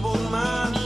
troubled mind.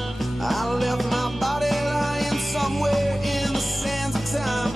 I left my body lying somewhere in the sands of time.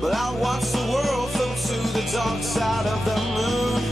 But I watched the world float to the dark side of the moon.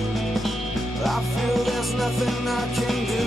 I feel there's nothing I can do.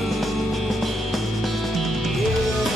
Yeah.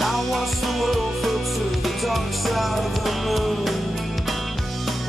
I watched the world float to the dark side of the moon.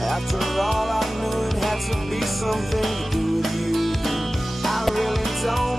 After all, I knew it had to be something to do with you. I really don't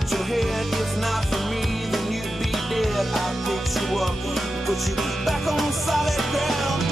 bumped your head. If not for me, then you'd be dead. I picked you up, put you back on solid ground.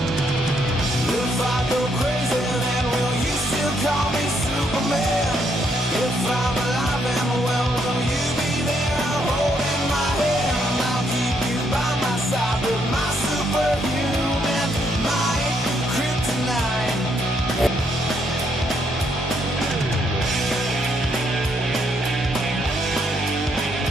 If I go crazy, then will you still call me Superman? If I'm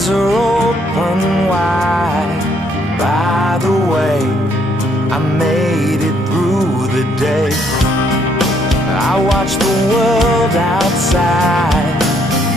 eyes are open wide. By the way, I made it through the day. I watch the world outside.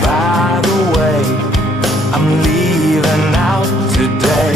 By the way, I'm leaving out today.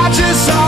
I just saw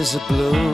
is a blue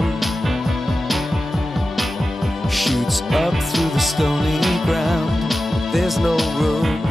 shoots up through the stony ground. But there's no room,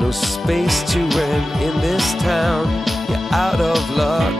no space to rent in this town. You're out of luck,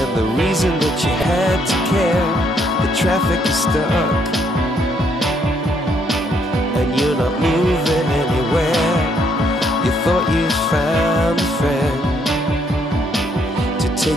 and the reason that you had to care, the traffic is stuck, and you're not moving anywhere.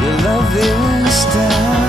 Your love is down.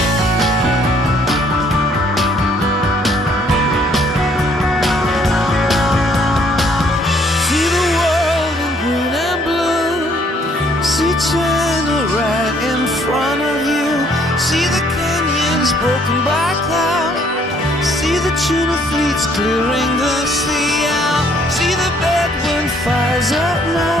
certain